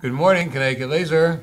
Good morning, Connecticut Laser.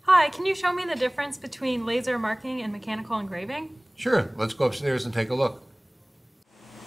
Hi, can you show me the difference between laser marking and mechanical engraving? Sure, let's go upstairs and take a look.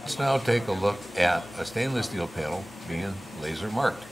Let's now take a look at a stainless steel panel being laser marked.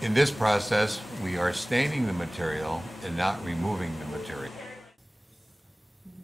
In this process, we are staining the material and not removing the material.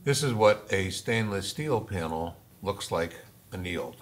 This is what a stainless steel panel looks like annealed.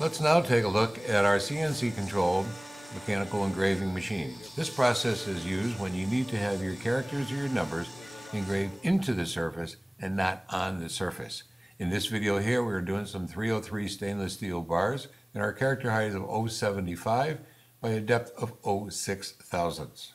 Let's now take a look at our CNC-controlled mechanical engraving machine. This process is used when you need to have your characters or your numbers engraved into the surface and not on the surface. In this video here, we're doing some 303 stainless steel bars, and our character height is of 075 by a depth of 0.06 thousandths.